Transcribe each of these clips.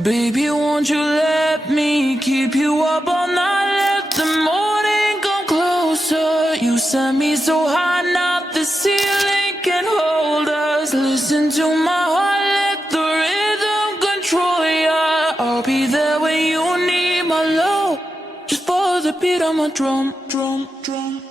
Baby, won't you let me keep you up all night? Let the morning come closer. You set me so high, not the ceiling can hold us. Listen to my heart, let the rhythm control ya. I'll be there when you need my love. Just follow the beat of my drum, drum, drum.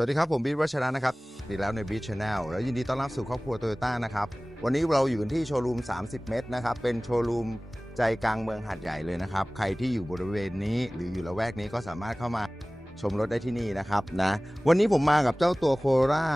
สวัสดีครับ ผมบีทวัชระนะครับดีแล้วในบีทชาแนลแล้วยินดีต้อนรับสู่ครอบครัวโตโยต้านะครับ วันนี้เราอยู่กันที่โชว์รูม 30 เมตรนะครับ เป็นโชว์รูมใจกลางเมืองหาดใหญ่เลยนะครับ ใครที่อยู่บริเวณนี้หรืออยู่ละแวกนี้ก็สามารถเข้ามาชมรถได้ที่นี่นะครับนะวันนี้ผมมากับเจ้าตัวโครา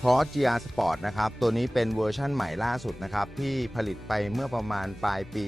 ครอส GR Sport นะครับ ตัวนี้เป็นเวอร์ชั่นใหม่ล่าสุดนะครับ ที่ผลิตไปเมื่อประมาณปลายปี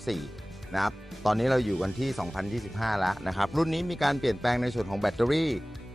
2024 นะครับ ตอนนี้เราอยู่กันที่ 2025 แล้วนะครับ รุ่นนี้มีการเปลี่ยนแปลงในส่วนของแบตเตอรี่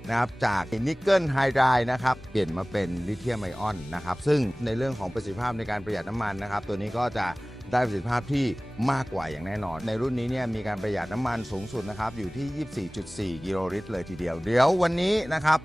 นะครับจากนิกเกิลไฮไดรนะครับเปลี่ยนมาเป็นลิเธียมไอออนนะครับซึ่งในเรื่องของประสิทธิภาพในการประหยัดน้ำมันนะครับตัวนี้ก็จะได้ประสิทธิภาพที่มากกว่าอย่างแน่นอน ในรุ่นนี้เนี่ยมีการประหยัดน้ำมันสูงสุดนะครับอยู่ที่ 24.4 กิโลลิตรเลยทีเดียว เดี๋ยววันนี้นะครับ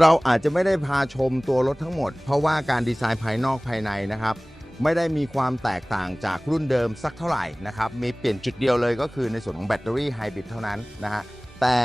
เราอาจจะไม่ได้พาชมตัวรถทั้งหมด เพราะว่าการดีไซน์ภายนอกภายในนะครับไม่ได้มีความแตกต่างจากรุ่นเดิมสักเท่าไหร่นะครับมีเปลี่ยนจุดเดียวเลยก็คือในส่วนของแบตเตอรี่ไฮบริดเท่านั้นนะฮะ แต่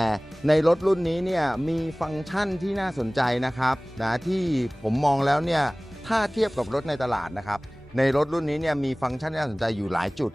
ในรถรุ่นนี้เนี่ยมีฟังก์ชันที่น่าสนใจนะครับนะที่ผมมองแล้วเนี่ยถ้าเทียบกับรถในตลาดนะครับ ในรถรุ่นนี้เนี่ยมีฟังก์ชันที่น่าสนใจอยู่หลายจุด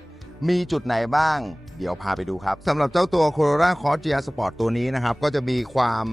มีจุดไหนบ้าง เดี๋ยวพาไปดูครับสำหรับเจ้าตัว Corolla Cross GR Sport ตัวนี้นะครับ ก็จะมีความ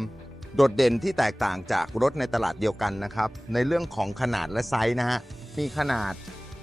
โดดเด่นที่แตกต่างจากรถในตลาดเดียวกันนะครับ ในเรื่องของขนาดและไซส์นะฮะมีขนาด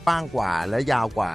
ป้างกว่าและยาวกว่า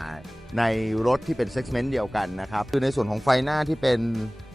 ในรถที่เป็นเซกเมนต์เดียวกันนะครับ คือในส่วนของไฟหน้าที่เป็น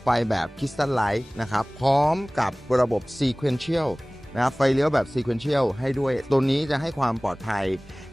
ไฟแบบคริสตัลไลท์นะครับ พร้อมกับระบบ Sequential นะครับไฟเลี้ยวแบบ Sequential ให้ด้วย ตัวนี้จะให้ความปลอดภัย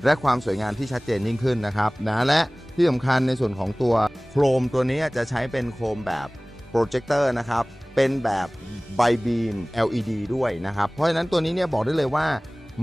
และความสวยงามที่ชัดเจนยิ่งขึ้นนะครับนะและที่สำคัญในส่วนของตัวโครมตัวนี้จะใช้เป็นโครมแบบโปรเจคเตอร์นะครับ เป็นแบบไบบีม LED ด้วยนะครับ เพราะฉะนั้นตัวนี้เนี่ยบอกได้เลยว่า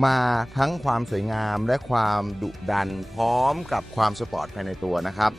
มาทั้งความสวยงามและความดุดัน พร้อมกับความสปอร์ตภายในตัวนะครับ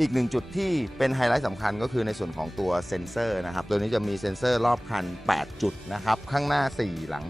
อีกหนึ่งจุดที่เป็นไฮไลท์สำคัญก็คือในส่วนของตัวเซ็นเซอร์นะครับ ตัวนี้จะมีเซ็นเซอร์รอบคัน 8 จุดนะครับ ข้างหน้า 4 หลัง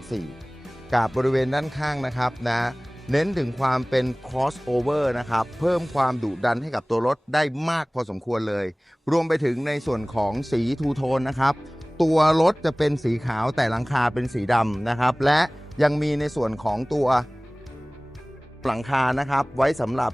4 กับบริเวณด้านข้างนะครับนะเน้นถึงความเป็น crossover นะครับ เพิ่มความดุดันให้กับตัวรถได้มากพอสมควรเลย รวมไปถึงในส่วนของสีทูโทนนะครับ ตัวรถจะเป็นสีขาวแต่หลังคาเป็นสีดำนะครับ และยังมีในส่วนของตัวหลังคานะครับ ไว้สำหรับ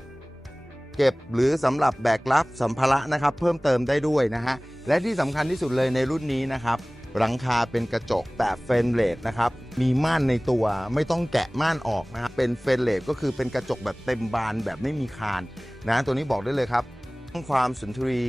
เก็บหรือสำหรับแบกรับสัมภาระนะครับ เพิ่มเติมได้ด้วยนะฮะและที่สำคัญที่สุดเลยในรุ่นนี้นะครับหลังคาเป็นกระจกแบบเฟรนเลสนะครับมีม่านในตัวไม่ต้องแกะม่านออกนะครับเป็นเฟรนเลสก็คือเป็นกระจกแบบเต็มบานแบบไม่มีคานนะตัวนี้บอกได้เลยครับสร้งความสุนทรี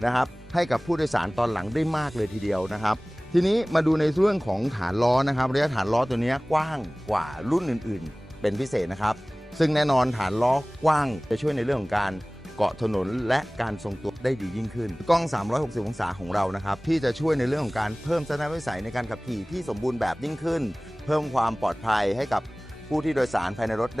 นะครับให้กับผู้โดยสารตอนหลังได้มากเลยทีเดียวนะครับทีนี้มาดูในเรื่องของฐานล้อนะครับระยะฐานล้อตัวนี้กว้างกว่ารุ่นอื่น ๆ เป็นพิเศษนะครับ ซึ่งแน่นอนฐานล้อกว้างจะช่วยในเรื่องของการเกาะถนนและการทรงตัวได้ดียิ่งขึ้น กล้อง 360 องศาของเรานะครับที่จะช่วยในเรื่องของการเพิ่มทัศนวิสัยในการขับขี่ที่สมบูรณ์แบบยิ่งขึ้น เพิ่มความปลอดภัยให้กับผู้ที่โดยสารภายในรถไ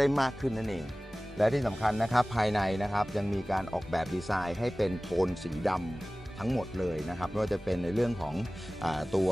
ด้มากขึ้นนั่นเอง และที่สำคัญนะครับภายในนะครับยังมีการออกแบบดีไซน์ให้เป็นโทนสีดำทั้งหมดเลยนะครับไม่ว่าจะเป็นในเรื่องของอตัว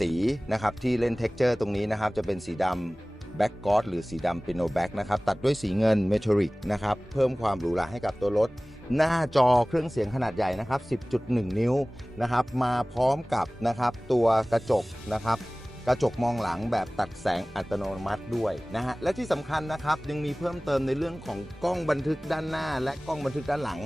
สีนะครับที่เล่นเท็กเจอร์ตรงนี้นะครับจะเป็นสีดำ แบ็กกอ d หรือสีดำเปียโนแบ็กนะครับ ตัดด้วยสีเงินเมทัลลิกนะครับ เพิ่มความหรูหราให้กับตัวรถ หน้าจอเครื่องเสียงขนาดใหญ่นะครับ 10.1 นิ้วนะครับ มาพร้อมกับนะครับตัวกระจกนะครับ กระจกมองหลังแบบตัดแสงอัตโนมัติด้วยนะฮะ และที่สำคัญนะครับยังมีเพิ่มเติมในเรื่องของกล้องบันทึกด้านหน้า และกล้องบันทึกด้านหลัง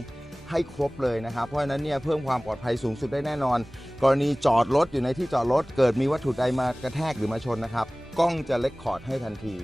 ให้ครบเลยนะครับ เพราะฉะนั้นเนี่ยเพิ่มความปลอดภัยสูงสุดได้แน่นอน กรณีจอดรถอยู่ในที่จอดรถ เกิดมีวัตถุใดมากระแทกหรือมาชนนะครับกล้องจะเลคคอร์ดให้ทันที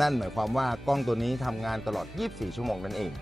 นั่นหมายความว่ากล้องตัวนี้ทำงานตลอด 24 ชั่วโมงนั่นเอง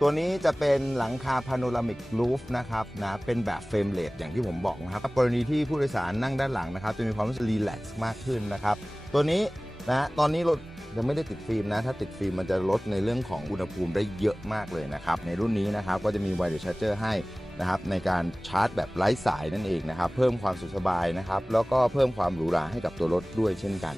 ตัวนี้จะเป็นหลังคาพาโนรามิกรูฟนะครับนะเป็นแบบเฟรมเลสอย่างที่ผมบอกนะครับกรณีที่ผู้โดยสารนั่งด้านหลังนะครับ จะมีความรู้สึกรีแลกซ์มากขึ้นนะครับ ตัวนี้นะตอนนี้รถ ยังไม่ได้ติดฟิล์มนะ ถ้าติดฟิล์มมันจะลดในเรื่องของอุณหภูมิได้เยอะมากเลยนะครับ ในรุ่นนี้นะครับก็จะมีไวเดอร์ชาร์เจอร์ให้นะครับในการชาร์จแบบไร้สายนั่นเองนะครับ เพิ่มความสุขสบายนะครับ แล้วก็เพิ่มความหรูหราให้กับตัวรถด้วยเช่นกัน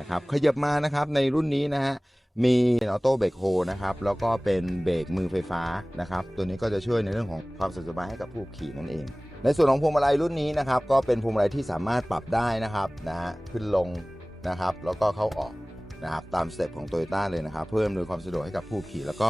นะครับ ขยับมานะครับในรุ่นนี้นะฮะมีออโต้เบรกโฮนะครับ แล้วก็เป็นเบรกมือไฟฟ้านะครับ ตัวนี้ก็จะช่วยในเรื่องของความสะดวกสบายให้กับผู้ขี่นั่นเอง ในส่วนของพวงมาลัยรุ่นนี้นะครับ ก็เป็นพวงมาลัยที่สามารถปรับได้นะครับนะฮะขึ้นลงนะครับ แล้วก็เข้าออก นะครับตามสเต็ปของโตโยต้าเลยนะครับเพิ่มโดยความสะดวกให้กับผู้ขี่ แล้วก็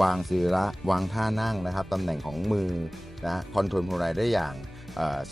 วางศีระวางท่านั่งนะครับตำแหน่งของมือนะคอนโทรลพวงมาลัยได้อย่าง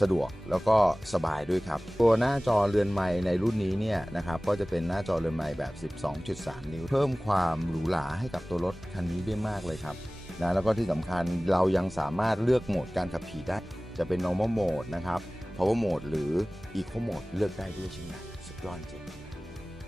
สะดวกแล้วก็สบายด้วยครับ ตัวหน้าจอเรือนไม้ในรุ่นนี้เนี่ยนะครับก็จะเป็นหน้าจอเรือนไม้แบบ 12.3 นิ้ว เพิ่มความหรูหราให้กับตัวรถคันนี้ได้มากเลยครับนะแล้วก็ที่สำคัญเรายังสามารถเลือกโหมดการขับขี่ได้ จะเป็น normal mode นะครับ power mode หรือ eco mode เลือกได้ด้วยเช่นกันสุดยอดจริง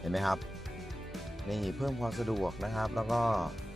เห็นไหมครับ นี่เพิ่มความสะดวกนะครับ แล้วก็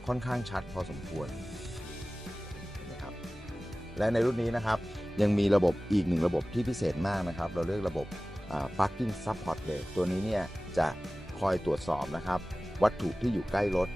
ค่อนข้างชัดพอสมควรนไหมครับและในรุ่นนี้นะครับ ยังมีระบบอีกหนึ่งระบบที่พิเศษมากนะครับ เราเรียกระบบ parking support brake ตัวนี้เนี่ยจะคอยตรวจสอบนะครับ วัตถุที่อยู่ใกล้รถ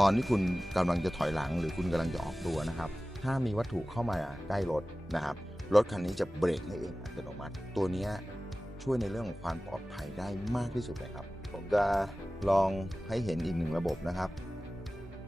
ตอนที่คุณกำลังจะถอยหลัง หรือคุณกำลังจะออกตัวนะครับ ถ้ามีวัตถุเข้ามาใกล้รถนะครับรถคันนี้จะเบรกให้เองอัตโนมัติ ตัวนี้ช่วยในเรื่องของความปลอดภัยได้มากที่สุดเลยครับ ผมจะลองให้เห็นอีกหนึ่งระบบนะครับ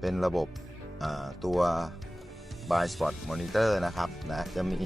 เป็นระบบตัว by spot monitor นะครับนะจะมี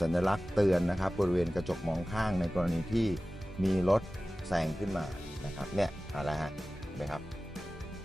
สัญลักษณ์เตือนนะครับ บริเวณกระจกมองข้างในกรณีที่มีรถแซงขึ้นมานะครับเนี่ยอะไรฮะเห็นไหมครับ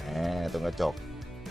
อ่าตรงกระจก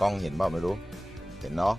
กล้องเห็นเปล่าไม่รู้ เห็นเนาะ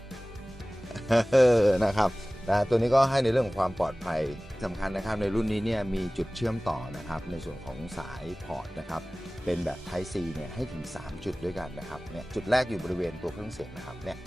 นะครับ นะตัวนี้ก็ให้ในเรื่องของความปลอดภัยสำคัญนะครับ ในรุ่นนี้เนี่ยมีจุดเชื่อมต่อนะครับ ในส่วนของสายพอร์ตนะครับ เป็นแบบ Type C เนี่ยให้ถึง 3 จุดด้วยกันนะครับเนี่ยจุดแรกอยู่บริเวณตัวเครื่องเสียงนะครับเนี่ย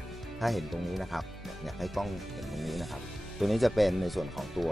ถ้าเห็นตรงนี้นะครับเนี่ยให้กล้องเห็นตรงนี้นะครับ ตัวนี้จะเป็นในส่วนของตัว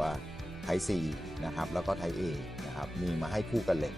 Type C นะครับแล้วก็ Type A นะครับมีมาให้คู่กันเลย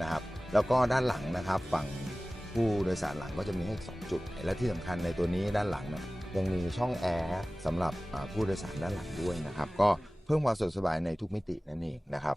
นะครับ แล้วก็ด้านหลังนะครับฝั่ง ผู้โดยสารหลังก็จะมีให้ 2 จุด และที่สำคัญในตัวนี้ด้านหลังนะยังมีช่องแอร์สำหรับผู้โดยสารด้านหลังด้วยนะครับก็เพิ่มความสะดวกสบายในทุกมิตินั่นเองนะครับ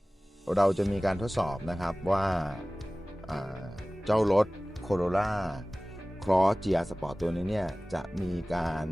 เราจะมีการทดสอบนะครับว่าาเจ้ารถ Corolla Cross GR Sport ตัวนี้เนี่ยจะมีการ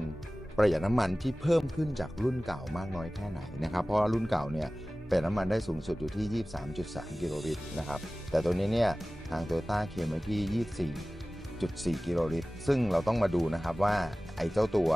ประหยัดน้ำมันที่เพิ่มขึ้นจากรุ่นเก่ามากน้อยแค่ไหนนะครับ เพราะารุ่นเก่าเนี่ยประหยัดน้ำมันได้สูงสุดอยู่ที่ 23.3 กิโลลิตรนะครับ แต่ตัวนี้เนี่ยทาง Toyota เคลมไว้ที่ 24.4กิโลลิตร ซึ่งเราต้องมาดูนะครับว่าไอ้เจ้าตัว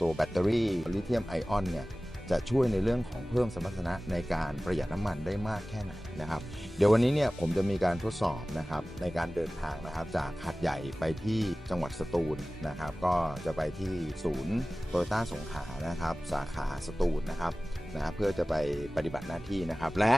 ตัวแบตเตอรี่ลิเธียมไอออนเนี่ยจะช่วยในเรื่องของเพิ่มสมรรถนะในการประหยัดน้ำมันได้มากแค่ไหนนะครับ เดี๋ยววันนี้เนี่ยผมจะมีการทดสอบนะครับในการเดินทางนะครับจากหัดใหญ่ไปที่จังหวัดสตูลนะครับ ก็จะไปที่ศูนย์โตโยต้าสงขลานะครับ สาขาสตูลนะครับนะเพื่อจะไปปฏิบัติหน้าที่นะครับ และ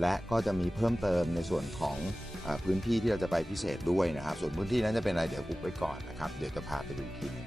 และก็จะมีเพิ่มเติมในส่วนของอพื้นที่ที่เราจะไปพิเศษด้วยนะครับ ส่วนพื้นที่นั้นจะเป็นอะไรเดี๋ยวอุบไว้ก่อนนะครับ เดี๋ยวจะพาไปดูทีนึง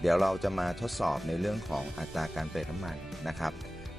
เดี๋ยวเราจะมาทดสอบในเรื่องของอัตราการประหยัดน้ำมันนะครับ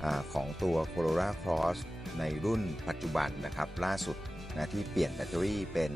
อของตัว Corolla Cross ในรุ่นปัจจุบันนะครับล่าสุดนะที่เปลี่ยนแบตเตอรี่เป็น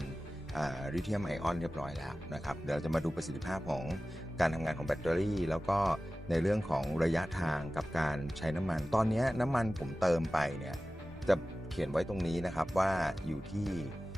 ลิเธียมไอออนเรียบร้อยแล้วนะครับเดี๋ยวเราจะมาดูประสิทธิภาพของการทำงานของแบตเตอรี่ แล้วก็ในเรื่องของระยะทางกับการใช้น้ำมัน ตอนนี้น้ำมันผมเติมไปเนี่ยจะ เขียนไว้ตรงนี้นะครับว่าอยู่ที่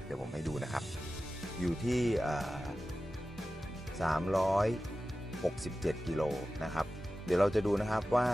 เดี๋ยวผมให้ดูนะครับ อยู่ที่อ่า367 กิโลนะครับ เดี๋ยวเราจะดูนะครับว่า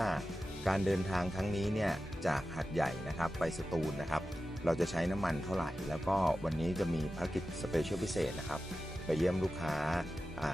การเดินทางครั้งนี้เนี่ยจากหัดใหญ่นะครับไปสตูลนะครับ เราจะใช้น้ำมันเท่าไหร่ แล้วก็วันนี้จะมีภารกิจสเปเชียลพิเศษนะครับ ไปเยี่ยมลูกค้า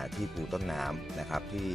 าที่ภูต้นน้ำนะครับที่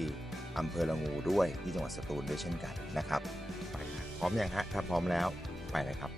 อำเภอละงูด้วยที่จังหวัดสตูลด้วยเช่นกันนะครับ ไปครับพร้อมยังฮะถ้าพร้อมแล้วไปเลยครับ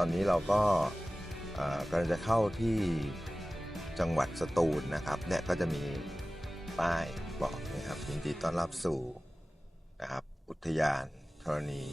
อนนี้เราก็กำลังจะเข้าที่จังหวัดสตูลนะครับเนี่ยก็จะมีป้ายบอกนะครับยินดีต้อนรับสู่นะครับอุทยานธรณี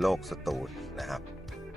โลกสตูลนะครับ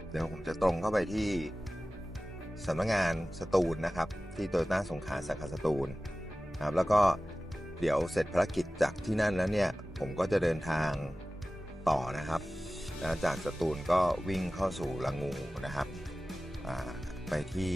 เดี๋ยวผมจะตรงเข้าไปที่สำนักงานสตูลนะครับ ที่โตโยต้าสงขลาสาขาสตูลนะครับแล้วก็เดี๋ยวเสร็จภารกิจจากที่นั่นแล้วเนี่ยผมก็จะเดินทางต่อนะครับ นะจากสตูลก็วิ่งเข้าสู่ละงูนะครับไปที่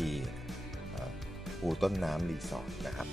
เอ่อภูต้นน้ำรีสอร์ทนะครับ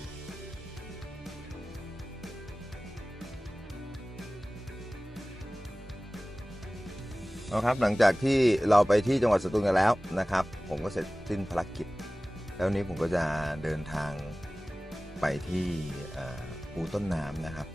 เอาครับหลังจากที่เราไปที่จังหวัดสตูลกันแล้วนะครับ ผมก็เสร็จสิ้นภารกิจ แล้วนี้ผมก็จะเดินทางไปที่เอ่อภูต้นน้ำนะครับ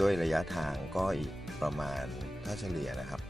ด้วยระยะทางก็อีกประมาณถ้าเฉลี่ยนะครับ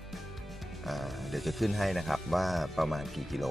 เดี๋ยวจะขึ้นให้นะครับว่าประมาณกี่กิโล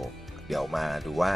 เดี๋ยวมาดูว่า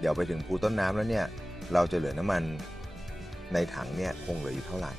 เดี๋ยวไปถึงภูต้นน้ำแล้วเนี่ยเราจะเหลือน้ำมันในถังเนี่ยคงเหลืออยู่เท่าไหร่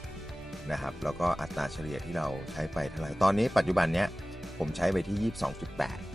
นะครับ แล้วก็อัตราเฉลี่ยที่เราใช้ไปเท่าไหร่ ตอนนี้ปัจจุบันเนี้ยผมใช้ไปที่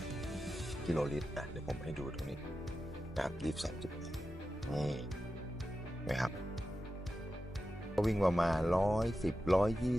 22.8 กิโลลิตรนะเดี๋ยวผมให้ดูตรงนี้นะครับ22.8นี่นะครับก็วิ่งประมาณ110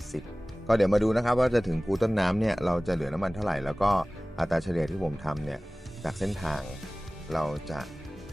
120 ก็เดี๋ยวมาดูนะครับว่าจะถึงภูต้นน้ำเนี่ยเราจะเหลือน้ำมันเท่าไหร่แล้วก็ อัตราเฉลี่ยที่ผมทำเนี่ยจากเส้นทางเราจะ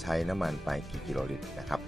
ใช้น้ำมันไปกี่กิโลลิตรนะครับ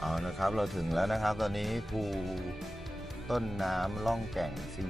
เอานะครับเราถึงแล้วนะครับ ตอนนี้ภูต้นน้ำล่องแก่งซี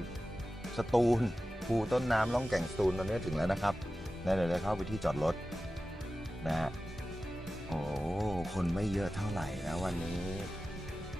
สตูลภูต้นน้ำล่องแก่งสตูลตอนนี้ถึงแล้วนะครับเดี๋ยวจะเข้าไปที่จอดรถ นะฮะโอ้คนไม่เยอะเท่าไหร่นะวันนี้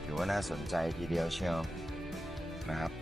ถือว่าน่าสนใจทีเดียวเชียวนะครับ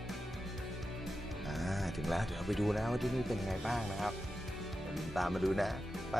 อ่าถึงแล้วเดี๋ยวไปดูนะว่าที่นี่เป็นไงบ้างนะครับอย่าลืมตามมาดูนะไป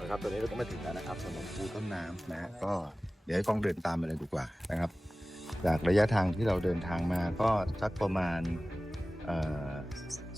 นะครับตอนนี้เราก็มาถึงแล้วนะครับสำหรับภูต้นน้ำนะฮะก็เดี๋ยวให้กล้องเดินตามไปเลยดีกว่านะครับ จากระยะทางที่เราเดินทางมาก็สักประมาณ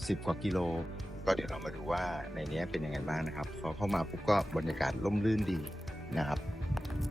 สิบกว่ากิโล ก็เดี๋ยวเรามาดูว่าในนี้เป็นยังไงบ้างนะครับ พอเข้ามาปุ๊บก็บรรยากาศร่มรื่นดีนะครับ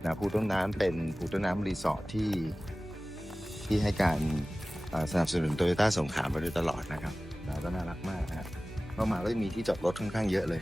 นะภูต้นน้ำเป็นภูต้นน้ำรีสอร์ทที่ที่ให้การสนับสนุนโตโยต้าสงขลามาโดยตลอดนะครับแล้วก็น่ารักมากนะครับเข้ามาก็มีที่จอดรถค่อนข้างเยอะเลย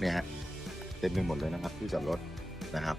เนี่ยฮะเต็มไปหมดเลยนะครับที่จอดรถนะครับ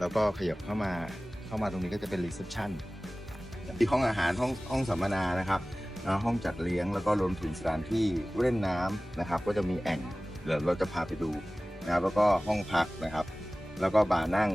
แล้วก็ขยับเข้ามาเข้ามาตรงนี้ก็จะเป็นรีเซพชันที่ห้องอาหารห้องห้องสัมมนานะครับ ห้องจัดเลี้ยงแล้วก็รวมถึงสถานที่เล่นน้ำนะครับ ก็จะมีแอ่งเดี๋ยวเราจะพาไปดูนะครับแล้วก็ห้องพักนะครับ แล้วก็บาร์นั่ง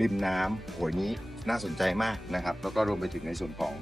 ริมน้ำโหยนี้น่าสนใจมากนะครับ แล้วก็รวมไปถึงในส่วนของ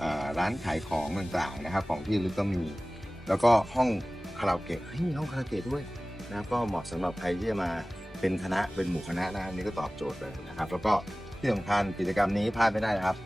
อร้านขายของต่างๆนะครับ ของที่ระลึกก็มี แล้วก็ห้องคาราโอเกะเฮ้ยมีห้องคาราโอเกะด้วยนะครับก็เหมาะสำหรับใครที่จะมาเป็นคณะเป็นหมู่คณะนะนี่ก็ตอบโจทย์เลยนะครับ แล้วก็ที่สำคัญกิจกรรมนี้พลาดไม่ได้นะครับ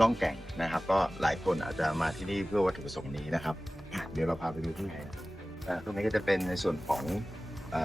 ล่องแก่งนะครับ ก็หลายคนอาจจะมาที่นี่เพื่อวัตถุประสงค์นี้นะครับ เดี๋ยวเราพาไปดูที่ไหนตรงนี้ก็จะเป็นในส่วนของอ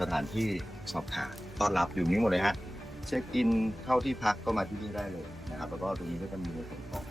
สถานที่สอบถามต้อนรับอยู่นี้หมดเลยฮะเช็คอินเข้าที่พักก็มาที่นี่ได้เลยนะครับ แล้วก็ตรงนี้ก็จะมีในส่วนของ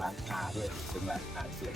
ร้านค้าด้วยเป็นร้านค้าเสียง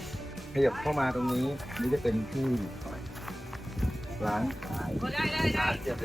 ขยับเข้ามาตรงนี้นี่จะเป็นที่ร้านขายร้านเทียบ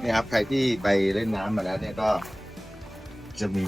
เนี่ครับใครที่ไปเล่นน้ำมาแล้วเนี่ยก็ จะมี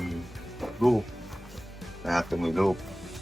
รูปนะครับจะมีรูป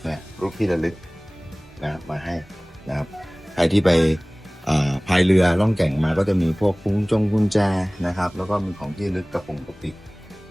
นี่ยรูปที่ระลึกนะครับมาให้นะครับใครที่ไปพายเรือล่องแก่งมาก็จะมีพวกพุ้งจงกุญแจนะครับ แล้วก็มีของที่ระลึกกระปุงกระปิก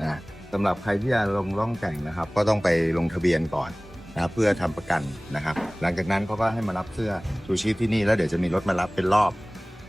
นะสำหรับใครที่จะลงล่องแก่งนะครับ ก็ต้องไปลงทะเบียนก่อนนะเพื่อทำประกันนะครับ หลังจากนั้นเขาก็ให้มารับเสื้อชูชีพที่นี่แล้วเดี๋ยวจะมีรถมารับเป็นรอบ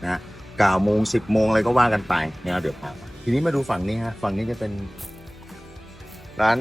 นะเก้าโมงสิบโมงอะไรก็ว่ากันไปนะเดี๋ยวพาทีนี้มาดูฝั่งนี้ฮะฝั่งนี้จะเป็น ร้าน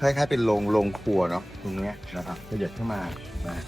คล้ายๆเป็นโรงโรงครัวเนาะตรงเนี้ยนะครับขยับเข้ามานะ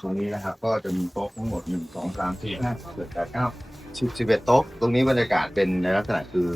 ตรงนี้นะครับ ก็จะมีโต๊ะทั้งหมดหนึ่งสองสามสี่ห้าหกเจ็ดแปดเก้าสิบสิบเอ็ดโต๊ะตรงนี้บรรยากาศเป็นในลักษณะคือ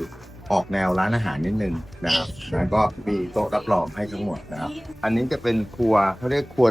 ออกแนวร้านอาหารนิดนึงนะครับแล้วก็มีโต๊ะรับรองให้ทั้งหมดนะครับ อันนี้จะเป็นครัวเขาเรียกครัว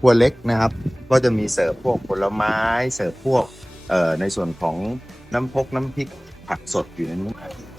ครัวเล็กนะครับ ก็จะมีเสิร์ฟพวกผลไม้ เสิร์ฟพวกเอ่อในส่วนของน้ำพกน้ำพริกผักสดอยู่ในนี้น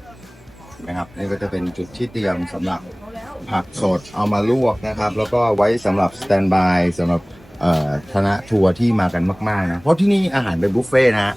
ะครับนี่ก็จะเป็นจุดที่เตรียมสำหรับผักสดเอามาลวกนะครับ แล้วก็ไว้สำหรับสแตนบายสำหรับเอ่อคณะทัวร์ที่มากันมากๆนะเพราะที่นี่อาหารเป็นบุฟเฟ่ต์นะฮะ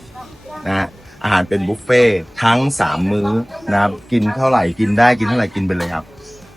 นะฮะอาหารเป็นบุฟเฟ่ต์ทั้งสามมื้อนะครับกินเท่าไหร่กินได้กินเท่าไหร่กินไปเลยครับ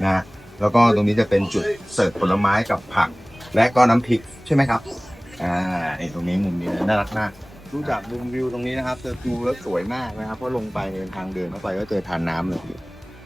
นะฮะแล้วก็ตรงนี้จะเป็นจุดเสิร์ฟผลไม้กับผัก และก็น้ำพริกใช่ไหมครับอ่านี่ตรงนี้มุมนี้น่ารักมาก ดูจากมุมวิวตรงนี้นะครับจะดูแล้วสวยมากนะครับเพราะลงไปในทางเดินเข้าไปก็เจอทานน้ำเลย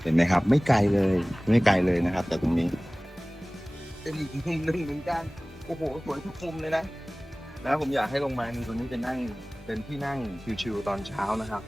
เห็นไหมครับ ไม่ไกลเลยไม่ไกลเลยนะครับ แต่ตรงนี้เป็นอีกมุมหนึ่งเหมือนกันโอ้โหสวยทุกมุมเลยนะแล้วผมอยากให้ลงมาตรงนี้เป็นนั่งเป็นที่นั่งชิวๆตอนเช้านะครับ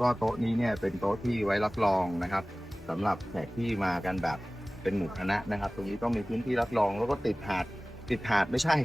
ก็โต๊ะนี้เนี่ยเป็นโต๊ะที่ไว้รับรองนะครับสำหรับแขกที่มากันแบบเป็นหมู่คณะนะครับ ตรงนี้ต้องมีพื้นที่รับรองแล้วก็ติดหาดติดหาดไม่ใช่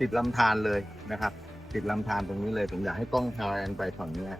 ติดลำธารเลยนะครับ ติดลำธารตรงนี้เลยผมอยากให้กล้องทานไปฝั่งเนี้ย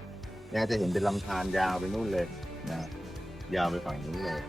เนี่ยจะเห็นเป็นลำธารยาวไปนู่นเลยนะยาวไปฝั่งนู้นเลย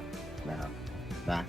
นะครับนะ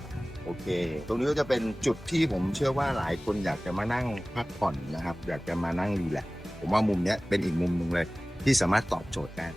โอเค ตรงนี้ก็จะเป็นจุดที่ผมเชื่อว่าหลายคนอยากจะมานั่งพักผ่อนนะครับ อยากจะมานั่งรีแลกผมว่ามุมเนี้ยเป็นอีกมุมหนึ่งเลย ที่สามารถตอบโจทย์ได้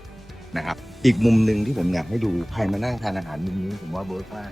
นะครับ อีกมุมหนึ่งที่ผมอยากให้ดูใครมานั่งทานอาหารมุมนี้ผมว่าเวิร์กมาก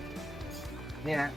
เนี่ยนะ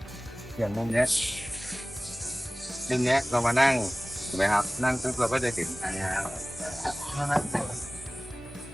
อย่างมุมเนี้ยมุมเนี้ยเรามานั่ง ถูกไหมครับ นั่งปุ๊บเราก็จะเห็นอันนี้ครับ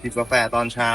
จิบกาแฟตอนเช้า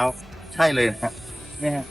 ใช่เลยนะเนี่ยฮะ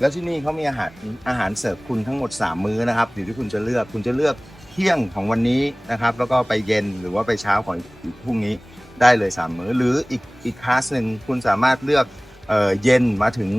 แล้วที่นี่เขามีอาหารอาหารเสิร์ฟคุณทั้งหมด 3 มื้อนะครับอยู่ที่คุณจะเลือกคุณจะเลือกเที่ยงของวันนี้นะครับ แล้วก็ไปเย็นหรือว่าไปเช้าของอีกพรุ่งนี้ได้เลย 3 มื้อ หรืออีกอีกคลาสหนึ่งคุณสามารถเลือกเอ่อเย็นมาถึง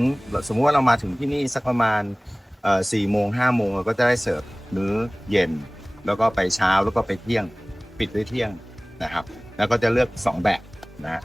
สมมุติว่าเรามาถึงที่นี่สักประมาณเอ่อสี่โมงห้าโมงเราก็จะได้เสิร์ฟมื้อเย็น แล้วก็ไปเช้าแล้วก็ไปเที่ยง ปิดด้วยเที่ยงนะครับ แล้วก็จะเลือกสองแบบนะ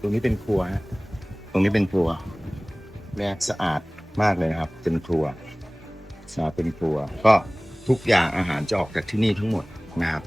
ตรงนี้เป็นครัวฮะตรงนี้เป็นครัวเนี่สะอาดมากเลยนะครับ เป็นครัวสะอาดเป็นครัว ก็ทุกอย่างอาหารจะออกจากที่นี่ทั้งหมดนะครับ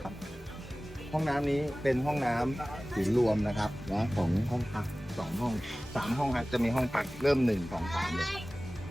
ห้องน้ำนี้เป็นห้องน้ำศูนย์รวมนะครับนะของห้องพักสองห้องสามห้องครับจะมีห้องพักเริ่มหนึ่งสองสามเลย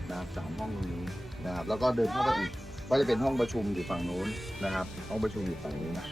นะครับสามห้องตรงนี้นะครับแล้วก็เดินเข้าไปอีกก็จะเป็นห้องประชุมอยู่ฝั่งนู้นนะครับ ห้องประชุมอยู่ฝั่งนี้นะ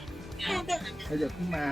ถ้าจะขึ้นมา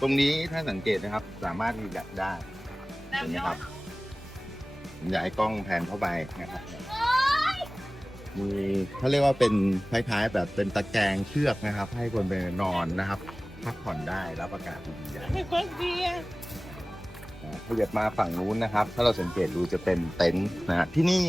ตรงนี้ถ้าสังเกตนะครับ สามารถรีแลกซ์ได้เห็นไหมครับผมอยากให้กล้องแพนเข้าไปนะครับมีเขาเรียกว่าเป็นคล้ายๆ แบบเป็นตะแกรงเชือกนะครับ ให้คนไปนอนนะครับ พักผ่อนได้รับอากาศดีๆนะขยับมาฝั่งนู้นนะครับ ถ้าเราสังเกตดูจะเป็นเต็นท์นะฮะที่นี่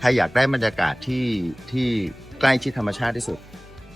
ใครอยากได้บรรยากาศที่ที่ใกล้ชิดธรรมชาติที่สุด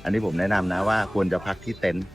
อันนี้ผมแนะนำนะว่าควรจะพักที่เต็นท์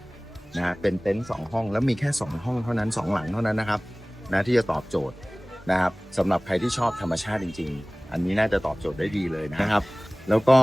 นะฮะเป็นเต็นท์สองห้องแล้วมีแค่สองห้องเท่านั้นสองหลังเท่านั้นนะครับนะที่จะตอบโจทย์นะครับสำหรับใครที่ชอบธรรมชาติจริง ๆ อันนี้น่าจะตอบโจทย์ได้ดีเลยนะครับ แล้วก็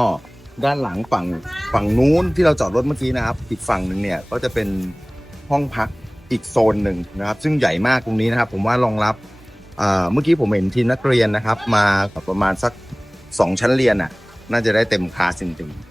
ด้านหลังฝั่งฝั่งนู้นที่เราจอดรถเมื่อกี้นะครับ อีกฝั่งหนึ่งเนี่ยก็จะเป็นห้องพักอีกโซนหนึ่งนะครับ ซึ่งใหญ่มากตรงนี้นะครับ ผมว่ารองรับอ่าเมื่อกี้ผมเห็นทีมนักเรียนนะครับ มาประมาณสักสองชั้นเรียนอะ น่าจะได้เต็มคลาสจริงๆ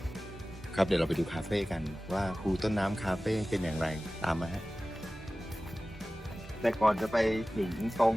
ครับเดี๋ยวเราไปดูคาเฟ่กันว่าครูต้นน้ำคาเฟ่เป็นอย่างไรตามมาฮะแต่ก่อนจะไปถึงตรง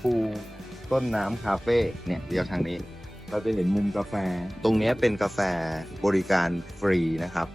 ครูต้นน้ำคาเฟ่เนี่ยเดี๋ยวทางนี้ เราจะเห็นมุมกาแฟ ตรงเนี้ยเป็นกาแฟบริการฟรีนะครับ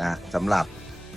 นะสำหรับ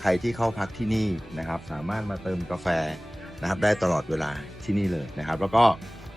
ใครที่เข้าพักที่นี่นะครับ สามารถมาเติมกาแฟนะครับ ได้ตลอดเวลาที่นี่เลยนะครับ แล้วก็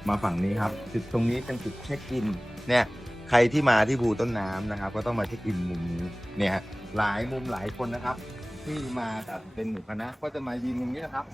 มาฝั่งนี้ครับจุดตรงนี้เป็นจุดเช็คอินเนี่ย ใครที่มาที่ภูต้นน้ำนะครับ ก็ต้องมาเช็คอินมุมนี้เนี่ยฮะหลายมุมหลายคนนะครับ ที่มาแบบเป็นหมู่คณะก็จะมายืนตรงนี้นะครับ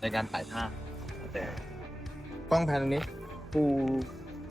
ในการถ่ายภาพแต่กล้องแพนตรงนี้ภู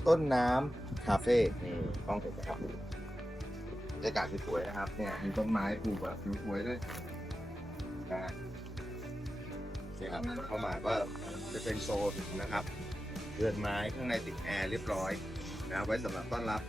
ต้นน้ำคาเฟ่นี่กล้องเห็นไหมครับบรรยากาศสวยๆนะครับ เนี่ยมีต้นไม้ปลูกแบบสวยๆด้วยนะฮะเนี่ยครับเข้ามาก็จะเป็นโซนนะครับเรือนไม้ข้างในติดแอร์เรียบร้อย นะครับไว้สำหรับต้อนรับ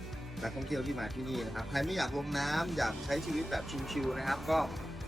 นักท่องเที่ยวที่มาที่นี่นะครับ ใครไม่อยากลงน้ำอยากใช้ชีวิตแบบชิลๆนะครับ ก็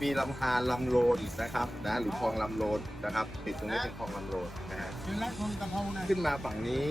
มีลำธารลำโลนนะครับนะหรือคลองลำโลนนะครับติดตรงนี้เป็นคลองลำโลนนะฮะขึ้นมาฝั่งนี้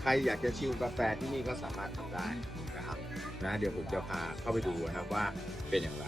ใครอยากจะชิลกาแฟที่นี่ก็สามารถทำได้นะครับนะเดี๋ยวผมจะพาเข้าไปดูนะครับว่าเป็นอย่างไร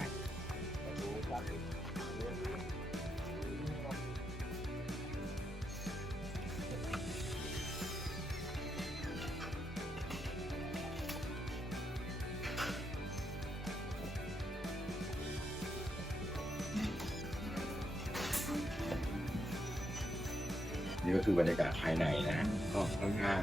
คือบรรยากาศภายในนะฮะก็ค่อนข้าง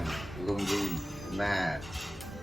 ร่มรื่นน่า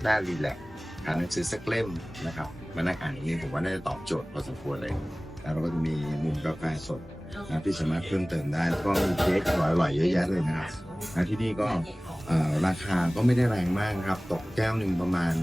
น่ารีแลกซ์อ่านหนังสือสักเล่มนะครับมานั่งอ่านอย่างนี้ผมว่าน่าจะตอบโจทย์พอสมควรเลยแล้วเราก็จะมีมุมกาแฟสดนะที่สามารถเพิ่มเติมได้แล้วก็มีเค้กอร่อยๆเยอะแยะเลยนะครับนะที่นี่ก็เอ่อราคาก็ไม่ได้แรงมากนะครับตกแก้วหนึ่งประมาณ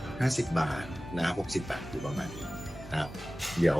50 บาทนะครับ60 บาทอยู่ประมาณนี้นะครับเดี๋ยว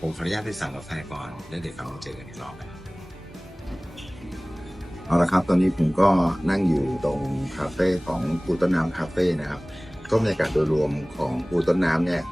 ผมขออนุญาตไปสั่งกาแฟก่อนแล้วเดี๋ยวเรามาเจอกันอีกรอบนะ เอาละครับ ตอนนี้ผมก็นั่งอยู่ตรงคาเฟ่ของปูต้นน้ำคาเฟ่นะครับ ก็บรรยากาศโดยรวมของปูต้นน้ำเนี่ย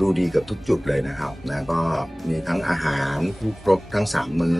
ดูดีกับทุกจุดเลยนะครับนะก็มีทั้งอาหารที่ครบทั้ง 3 มื้อ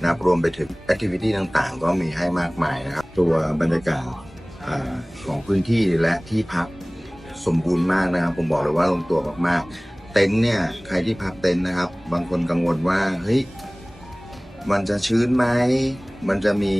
นะรวมไปถึงแอคทิวิตี้ต่างๆ ก็มีให้มากมายนะครับ ตัวบรรยากาศอของพื้นที่และที่พักสมบูรณ์มากนะครับ ผมบอกเลยว่าลงตัวมากๆ เต็นท์เนี่ยใครที่พักเต็นท์นะครับ บางคนกังวลว่าเฮ้ยมันจะชื้นไหม มันจะมี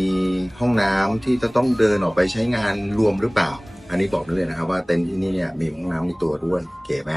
ห้องน้ำที่จะต้องเดินออกไปใช้งานรวมหรือเปล่า อันนี้บอกได้เลยนะครับว่าเต็นท์ที่นี่เนี่ยมีห้องน้ำในตัวด้วยเก๋ไหม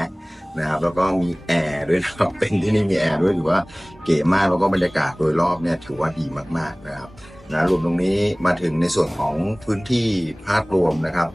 นะครับแล้วก็มีแอร์ด้วยนะครับเต็นท์ที่นี่มีแอร์ด้วยถือว่าเก๋มากแล้วก็บรรยากาศโดยรอบเนี่ยถือว่าดีมากๆนะครับนะรวมตรงนี้มาถึงในส่วนของพื้นที่ภาพรวมนะครับ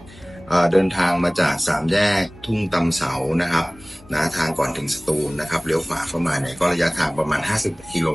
เดินทางมาจากสามแยกทุ่งตำเสานะครับนะทางก่อนถึงสตูลนะครับเลี้ยวขวาเข้ามาเนี่ยก็ระยะทางประมาณ 50กิโล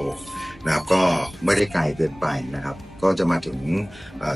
นะครับก็ไม่ได้ไกลเกินไปนะครับ ก็จะมาถึง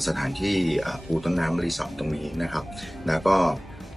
สถานที่ภูต้นน้ำรีสอร์ทตรงนี้นะครับนะก็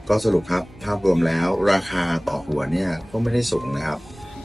ก็สรุปครับภาพรวมแล้วราคาต่อหัวเนี่ยก็ไม่ได้สูงนะครับ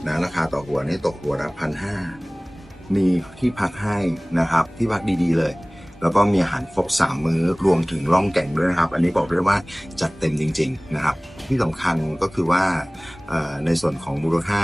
นะราคาต่อหัวนี่ตกหัวละพันห้ามีที่พักให้นะครับที่พักดีๆเลย แล้วก็มีอาหารครบสามมื้อรวมถึงล่องแก่งด้วยนะครับ อันนี้บอกได้ว่าจัดเต็มจริง ๆนะครับ ที่สำคัญก็คือว่าในส่วนของมูลค่า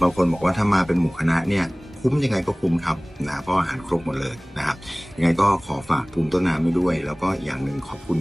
บางคนบอกว่าถ้ามาเป็นหมู่คณะเนี่ย คุ้มยังไงก็คุ้มครับนะเพราะอาหารครบหมดเลยนะครับยังไงก็ขอฝากภูมิต้นน้ำไว้ด้วย แล้วก็อย่างหนึ่งขอบคุณ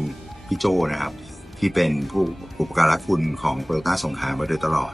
พี่โจนะครับ ที่เป็นผู้อุปการะคุณของโตโยต้าสงขลามาโดยตลอด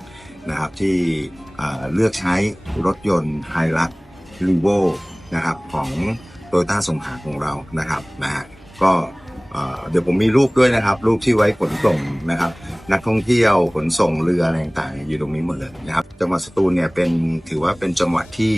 นะครับ ที่เลือกใช้รถยนต์ไฮรักรีโวนะครับของโตโยต้าสงขลาของเรานะครับนะฮะก็เดี๋ยวผมมีรูปด้วยนะครับ รูปที่ไว้ขนส่งนะครับ นักท่องเที่ยวขนส่งเรืออะไรต่างๆอยู่ตรงนี้หมดเลยนะครับจังหวัดสตูลเนี่ยเป็นถือว่าเป็นจังหวัดที่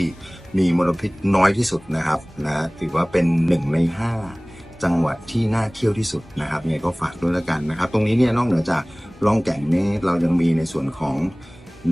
มีมลพิษน้อยที่สุดนะครับนะถือว่าเป็นหนึ่งในห้าจังหวัดที่น่าเที่ยวที่สุดนะครับงไงก็ฝากด้วยแล้วกันนะครับ ตรงนี้เนี่ยนอกเหนือจากล่องแก่งนี้เรายังมีในส่วนของ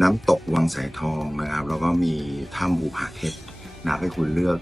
น้ำตกวังสายทองนะครับแล้วก็มีถ้ำภูผาเพชรนะให้คุณเลือก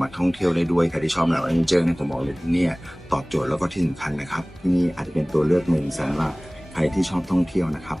มาท่องเที่ยวได้ด้วยใครที่ชอบแบบแอดเวนเจอร์เนี่ยผมบอกเลยที่เนี่ยตอบโจทย์แล้วก็ที่สำคัญนะครับที่นี่อาจจะเป็นตัวเลือกหนึ่งสำหรับ ใครที่ชอบท่องเที่ยวนะครับ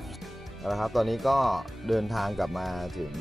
นะครับ ตอนนี้ก็เดินทางกลับมาถึง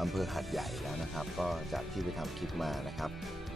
อำเภอหัดใหญ่แล้วนะครับ ก็จากที่ไปทำคลิปมานะครับ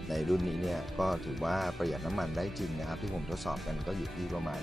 ในรุ่นนี้เนี่ยก็ถือว่าประหยัดน้ำมันได้จริงนะครับ ที่ผมทดสอบกันก็อยู่ที่ประมาณ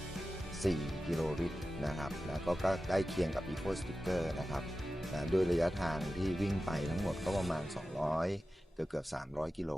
24 กิโลลิตรนะครับแล้วก็ใกล้เคียงกับ Eco Sticker นะครับนะด้วยระยะทางที่วิ่งไปทั้งหมดก็ประมาณ 200 เกือบเกือบ300 กิโล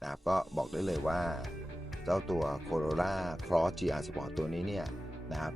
นะครับก็บอกได้เลยว่า เจ้าตัว Corolla Cross GR Sport ตัวนี้เนี่ยนะครับ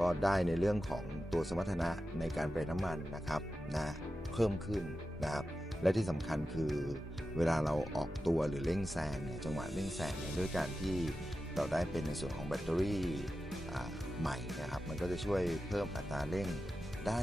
ก็ได้ในเรื่องของตัวสมรรถนะในการประหยัดน้ำมันนะครับนะเพิ่มขึ้นนะครับ และที่สำคัญคือเวลาเราออกตัวหรือเร่งแซงเนี่ยจังหวะเร่งแซงเนี่ยด้วยการที่เราได้เป็นในส่วนของแบตเตอรี่ใหม่นะครับ มันก็จะช่วยเพิ่มอัตราเร่งได้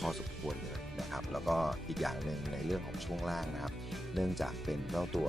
พอสมควรเลยนะครับ แล้วก็อีกอย่างหนึ่งในเรื่องของช่วงล่างนะครับ เนื่องจากเป็นเจ้าตัว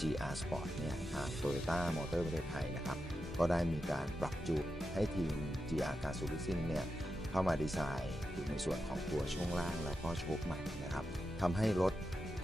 GR Sport เนี่ยทาง Toyota Motor ประเทศไทยนะครับ ก็ได้มีการปรับจูนให้ทีม GR การสูริซิ่งเนี่ยเข้ามาดีไซน์อยู่ในส่วนของตัวช่วงล่างแล้วก็โชคใหม่นะครับทำให้รถ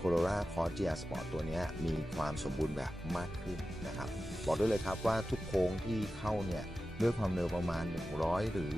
Corolla Cross GR Sport ตัวเนี้ยมีความสมบูรณ์แบบมากขึ้นนะครับ บอกได้เลยครับว่าทุกโค้งที่เข้าเนี่ยด้วยความเร็วประมาณ 100 หรือ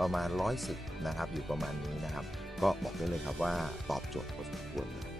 ประมาณ 110 นะครับ อยู่ประมาณนี้นะครับ ก็บอกได้เลยครับว่าตอบโจทย์พอสมควรเลย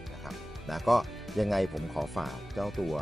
นะก็ยังไงผมขอฝากเจ้าตัว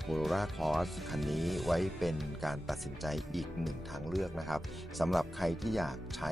โคโรราคอสคันนี้ไว้เป็นการตัดสินใจอีกหนึ่งทางเลือกนะครับสำหรับใครที่อยากใช้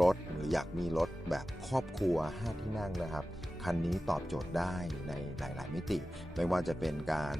รถหรืออยากมีรถแบบครอบครัว 5 ที่นั่งนะครับ คันนี้ตอบโจทย์ได้ในหลาย ๆ มิติ ไม่ว่าจะเป็นการ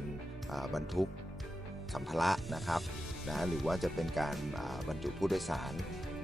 บรรทุกสัมภาระนะครับนะหรือว่าจะเป็นการบรรจุผู้โดยสาร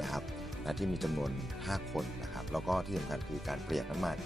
นะครับนะที่มีจำนวน 5 คนนะครับ แล้วก็ที่สำคัญคือการประหยัดน้ำมัน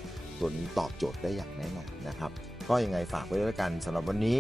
ตัวนี้ตอบโจทย์ได้อย่างแน่นอนนะครับ ก็ยังไงฝากไว้ด้วยกันสำหรับวันนี้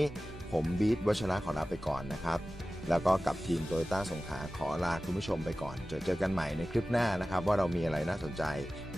ผมบีทวัชระขอลาไปก่อนนะครับ แล้วก็กับทีมโตโยต้าสงขาขอลาคุณผู้ชมไปก่อนเจอเจอกันใหม่ในคลิปหน้านะครับ ว่าเรามีอะไรน่าสนใจ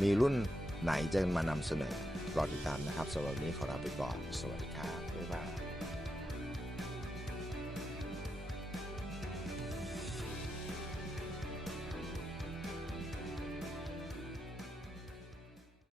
มีรุ่นไหนจะมานำเสนอรอติดตามนะครับสำหรับวันนี้ขอลาไปก่อน สวัสดีครับบ๊ายบาย